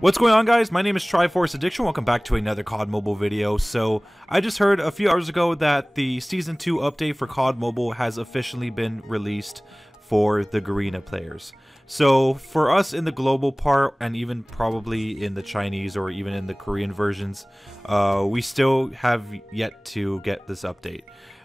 What's going on guys? My name is Triforce Addiction. Welcome back to another COD Mobile video. So, I just heard a few hours ago that the Season 2 update for COD Mobile has officially been released for the Garena players. So, for us in the global part, and even probably in the Chinese or even in the Korean versions, uh, we still have yet to get this update.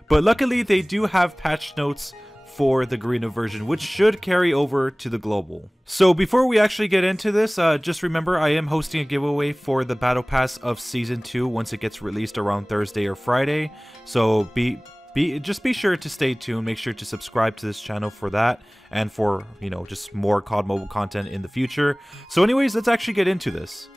But luckily, they do have patch notes for the Garena version, which should carry over to the global. So before we actually get into this, uh, just remember I am hosting a giveaway for the Battle Pass of Season 2 once it gets released around Thursday or Friday. So be be just be sure to stay tuned. Make sure to subscribe to this channel for that and for, you know, just more COD mobile content in the future. So anyways, let's actually get into this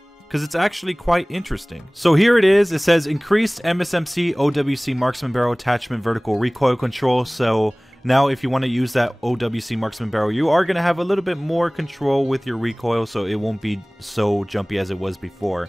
because it's actually quite interesting. So here it is. It says increased MSMC OWC marksman barrel attachment vertical recoil control. So now, if you want to use that OWC Marksman Barrel, you are going to have a little bit more control with your recoil, so it won't be so jumpy as it was before.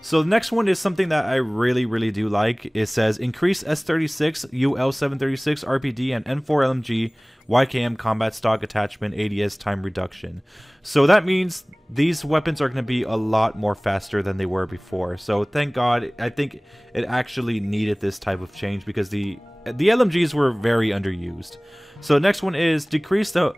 So the next one is something that I really, really do like. It says increase S36, UL736, RPD, and M4 LMG YKM combat stock attachment ADS time reduction. So that means these weapons are going to be a lot more faster than they were before. So thank God, I think it actually needed this type of change because the the LMGs were very underused. So next one is decrease the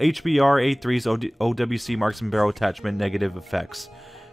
HBR A3's OWC marksman barrel attachment negative effects.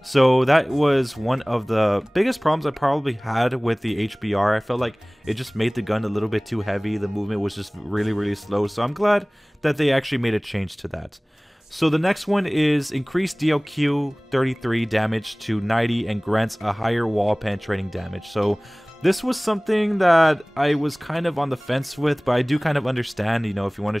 So that was one of the biggest problems I probably had with the HBR. I felt like it just made the gun a little bit too heavy. The movement was just really, really slow. So I'm glad that they actually made a change to that. So the next one is increase DLQ 33 damage to 90 and grants a higher wall penetrating damage. So this was something that I was kind of on the fence with, but I do kind of understand, you know, if you want to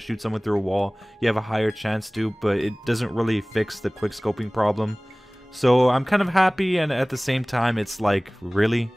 shoot someone through a wall, you have a higher chance to, but it doesn't really fix the quick scoping problem. So I'm kind of happy, and at the same time, it's like, really?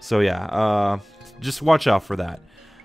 So yeah, uh, just watch out for that.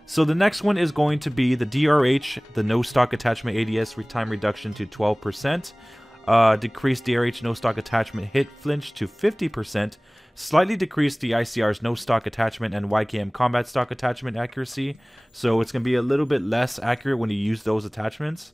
So the next one is going to be the DRH, the no stock attachment ADS time reduction to 12%, uh, decrease DRH no stock attachment hit flinch to 50%, slightly decreased the ICR's no stock attachment and YKM combat stock attachment accuracy, so it's going to be a little bit less accurate when you use those attachments.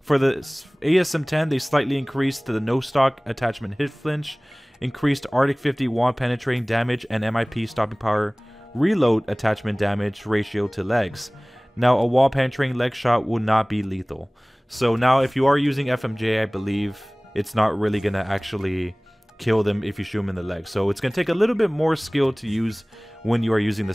For the ASM-10, they slightly increased the no stock attachment hit flinch, increased Arctic 50 wall penetrating damage and MIP stopping power reload attachment damage ratio to legs. Now, a wall penetrating leg shot will not be lethal. So now, if you are using FMJ, I believe it's not really going to actually kill them if you shoot them in the leg. So it's going to take a little bit more skill to use when you are using the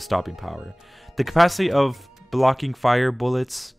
stopping power. The capacity of blocking fire bullets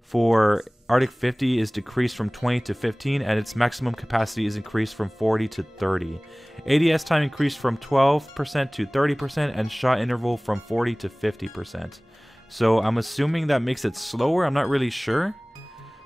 for Arctic 50 is decreased from 20 to 15 and its maximum capacity is increased from 40 to 30. ADS time increased from 12% to 30% and shot interval from 40 to 50%. So I'm assuming that makes it slower. I'm not really sure.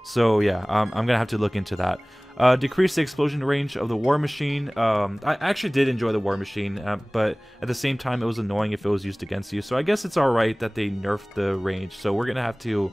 So yeah, um, I'm to have to look into that. Uh, decrease the explosion range of the War Machine. Um, I actually did enjoy the War Machine, uh, but at the same time it was annoying if it was used against you. So I guess it's alright that they nerfed the range. So we're going to have to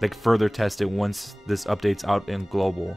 like further test it once this update's out in global.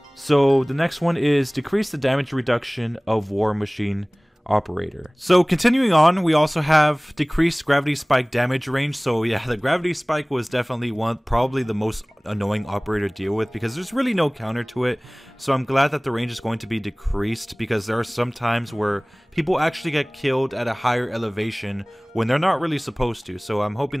So the next one is decrease the damage reduction of War Machine operator. So continuing on, we also have decreased gravity spike damage range. So yeah, the gravity spike was definitely one, probably the most annoying operator to deal with because there's really no counter to it. So I'm glad that the range is going to be decreased because there are some times where people actually get killed at a higher elevation when they're not really supposed to. So I'm hoping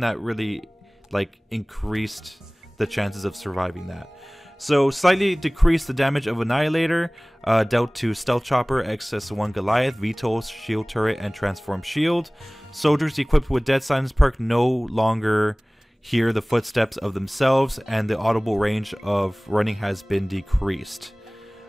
that really like increased the chances of surviving that. So slightly decrease the damage of Annihilator, uh, dealt to Stealth Chopper, XS1 Goliath, VTOL, Shield Turret, and Transform Shield. Soldiers equipped with Dead Silence perk no longer hear the footsteps of themselves, and the audible range of running has been decreased.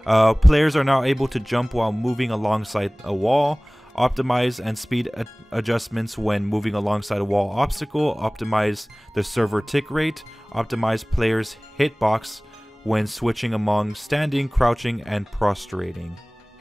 Uh, players are now able to jump while moving alongside a wall, optimize and speed adjustments when moving alongside a wall obstacle, optimize the server tick rate, optimize players' hitbox when switching among standing, crouching, and prostrating.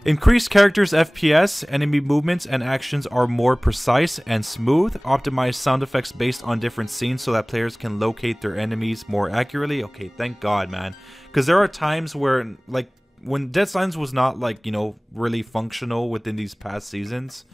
Increased characters' FPS, enemy movements, and actions are more precise and smooth. Optimize sound effects based on different scenes so that players can locate their enemies more accurately. Okay, thank God, man. Because there are times where, like, when Dead Silence was not, like, you know, really functional within these past seasons,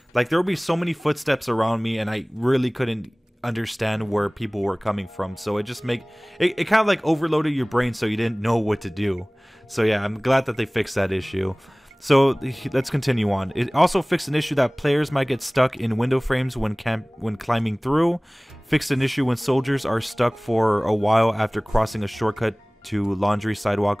like, there would be so many footsteps around me and I really couldn't understand where people were coming from. So it just make it, it kind of like overloaded your brain so you didn't know what to do. So yeah, I'm glad that they fixed that issue. So let's continue on. It also fixed an issue that players might get stuck in window frames when camp when climbing through. Fixed an issue when soldiers are stuck for a while after crossing a shortcut to Laundry Sidewalk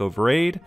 of Raid.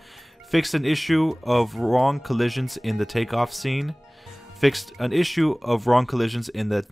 Fixed an issue of wrong collisions in the takeoff scene. Fixed an issue of wrong collisions in the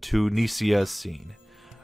Tunisia scene.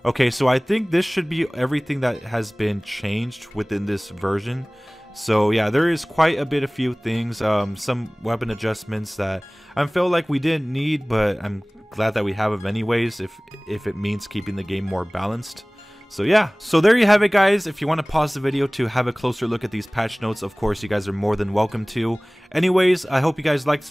Okay, so I think this should be everything that has been changed within this version. So yeah, there is quite a bit of few things, um, some weapon adjustments that I feel like we didn't need, but I'm glad that we have them anyways if if it means keeping the game more balanced. So yeah, so there you have it guys. If you want to pause the video to have a closer look at these patch notes, of course you guys are more than welcome to. Anyways, I hope you guys liked this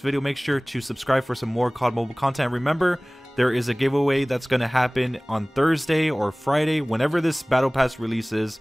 video. Make sure to subscribe for some more COD Mobile content. Remember, there is a giveaway that's going to happen on Thursday or Friday, whenever this Battle Pass releases.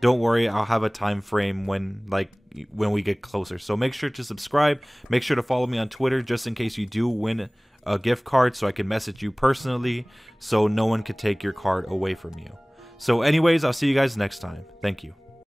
Don't worry, I'll have a time frame when like when we get closer. So make sure to subscribe. Make sure to follow me on Twitter just in case you do win a gift card so I can message you personally so no one could take your card away from you. So anyways, I'll see you guys next time. Thank you.